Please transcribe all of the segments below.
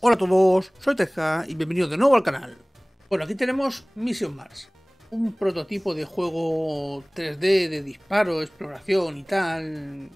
Hola a todos, soy Teja y bienvenidos de nuevo al canal. Bueno, aquí tenemos Mission Mars, un prototipo de juego 3D de disparo, exploración y tal.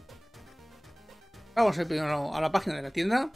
Vamos a ir primero a la página de la tienda.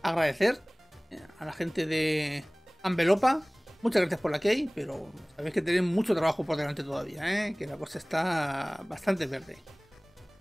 Agradecer eh, a la gente de Ambelopa. Muchas gracias por la key, pero sabéis que tenéis mucho trabajo por delante todavía, ¿eh? que la cosa está bastante verde.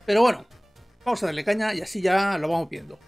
Pero bueno, vamos a darle caña y así ya lo vamos viendo.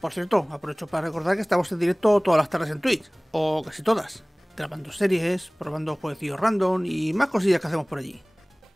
Por cierto, aprovecho para recordar que estamos en directo todas las tardes en Twitch, o casi todas, grabando series, probando jueguecillos random y más cosillas que hacemos por allí.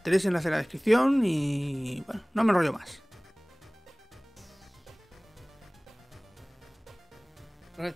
Tenéis enlace en la descripción y bueno, no me enrollo más.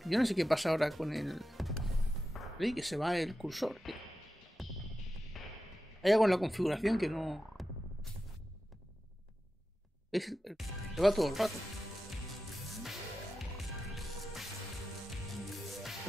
Yo no sé qué pasa ahora con el... Que se va el cursor. Hay algo en la configuración que no... Se va todo el rato.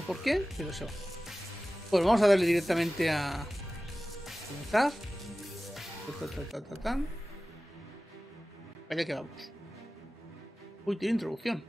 ¿Por qué? Pero eso. Pues vamos a darle directamente a comenzar. Allá que vamos. Uy, tiene introducción.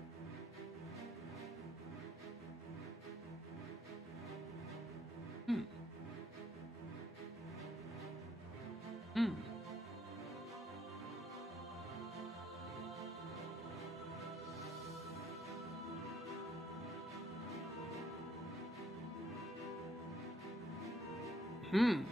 Hmm.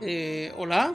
Eh, Hola.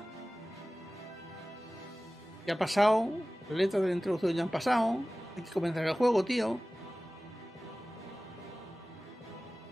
Ya ha pasado. Las letras de la introducción ya han pasado. Hay que comenzar el juego, tío.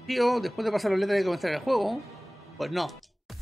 Tío, después de pasar las letras hay que comenzar el juego. Pues no.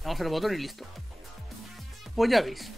Damos el botón y listo. Pues ya veis.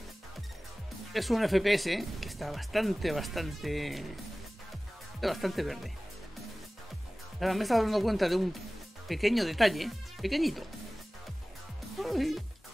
Es un FPS que está bastante, bastante... Bastante verde. Ahora me he estado dando cuenta de un pequeño detalle. Pequeñito.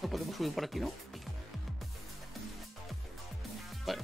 no podemos subir por aquí, ¿no? Bueno.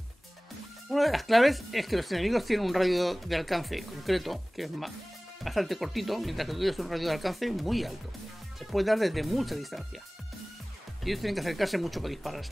Una de las claves es que los enemigos tienen un radio de alcance concreto, que es bastante cortito, mientras que tú tienes un radio de alcance muy alto. Se puede dar desde mucha distancia. Ellos tienen que acercarse mucho para disparar.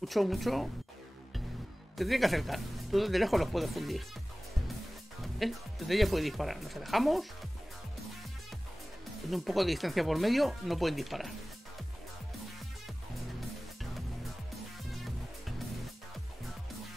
Mucho, mucho. Te tiene que acercar. Tú desde lejos los puedes fundir. ¿Eh? Desde ella puede disparar. Nos alejamos. Teniendo un poco de distancia por medio, no pueden disparar.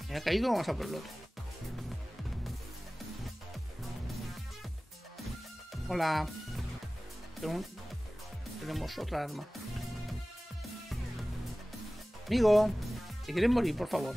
Me ha caído, vamos a por el otro. Hola. Tenemos otra arma. Amigo, si quieres morir, por favor.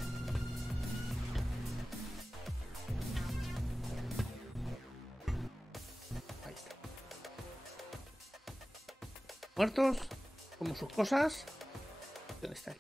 Muertos, como sus cosas. ¿Dónde está?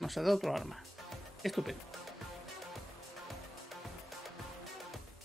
Nos ha dado otro arma. Estupendo.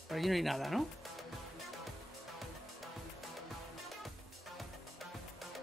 Por allí no hay nada, ¿no?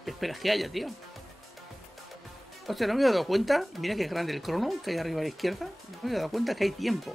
¿Qué esperas que haya, tío? Hostia, no me he dado cuenta. Mira que grande el crono que hay arriba a la izquierda. No me he dado cuenta que hay tiempo.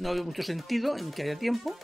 No veo mucho sentido en que haya tiempo.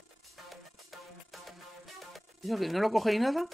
Eso que no lo coge ni nada.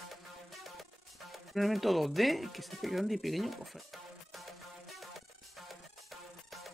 Un elemento 2D que se hace grande y pequeño.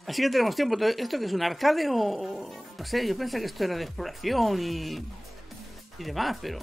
Así que tenemos tiempo. ¿Esto que es un arcade o.? No sé, yo pensé que esto era de exploración y. y demás, pero.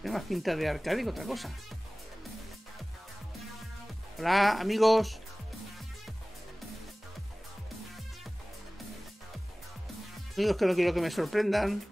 Tiene más pinta de arcade que otra cosa. Hola, amigos. Amigos que no quiero que me sorprendan.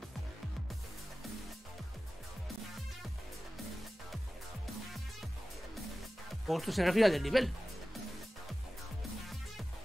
O esto será el final del nivel.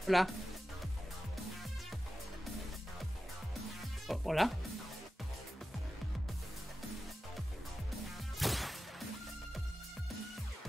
Hola. Hola.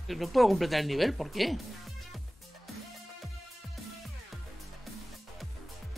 No puedo completar el nivel, ¿por qué?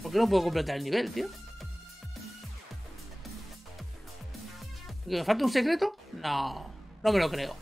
¿Por qué no puedo completar el nivel, tío? ¿Que me falta un secreto? No, no me lo creo.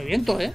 Me reviento, ¿eh?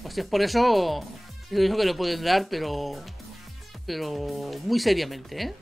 Pues Si es por eso, yo digo que le pueden dar, pero. Pero muy seriamente, ¿eh?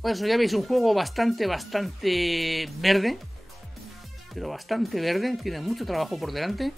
Por eso ya veis un juego bastante, bastante verde. Pero bastante verde. Tiene mucho trabajo por delante.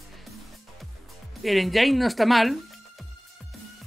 El engine no está mal.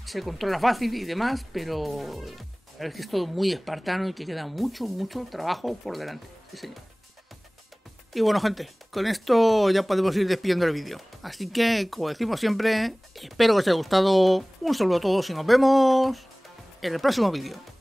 Se controla fácil y demás, pero la verdad es que es todo muy espartano y que queda mucho, mucho trabajo por delante. Sí, señor. Y bueno, gente, con esto ya podemos ir despidiendo el vídeo. Así que, como decimos siempre, espero que os haya gustado. Un saludo a todos y nos vemos en el próximo vídeo.